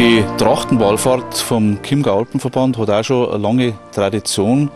Die Trachtenwallfahrt vom Chiemgau Alpenverband hat auch schon eine lange Tradition.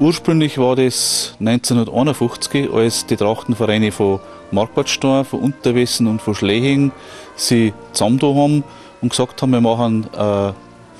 Ursprünglich war das 1951, als die Trachtenvereine von Marquardstein, von Unterwessen und von Schlehing sie zusammen haben und gesagt haben, wir machen eine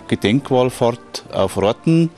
Gedenkwallfahrt auf Ratten.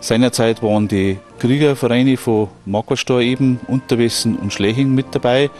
Seinerzeit waren die Kriegervereine von Marquardstein eben, Unterwessen und Schlehing mit dabei.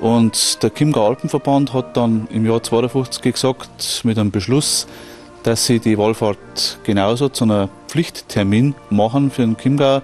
Und der Chiemgau Alpenverband hat dann im Jahr 52 gesagt, mit einem Beschluss, dass sie die Wallfahrt genauso zu einem Pflichttermin machen für den Chiemgau.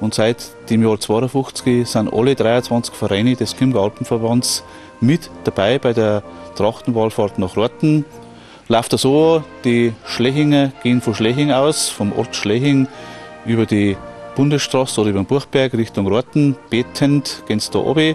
Und seit dem Jahr 52 sind alle 23 Vereine des Chiemgau Alpenverbands mit dabei bei der Trachtenwallfahrt nach Rotten. Läuft das so, die Schlechinger gehen von Schleching aus, vom Ort Schleching über die Bundesstraße oder über den Buchberg Richtung Rotten, betend gehen sie da runter.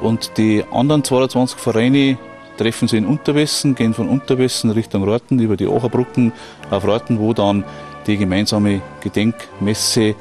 Und die anderen 22 Vereine treffen sie in Unterwessen, gehen von Unterwessen Richtung Rotten über die Ocherbrücken auf Rotten, wo dann die gemeinsame Gedenkmesse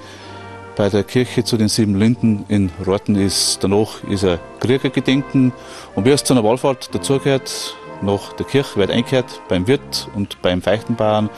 bei der Kirche zu den sieben Linden in Rotten ist. Danach ist ein Kriegergedenken. Und wie es zu einer Wallfahrt dazugehört, nach der Kirche wird eingekehrt beim Wirt und beim Feichtenbauern.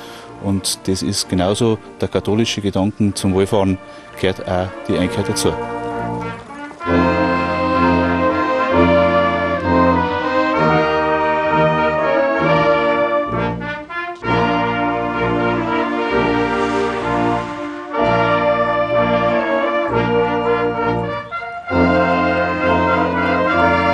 Und das ist genauso der katholische Gedanken zum Wallfahren, gehört auch die Einkehr dazu.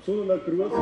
Отсюда накрылся.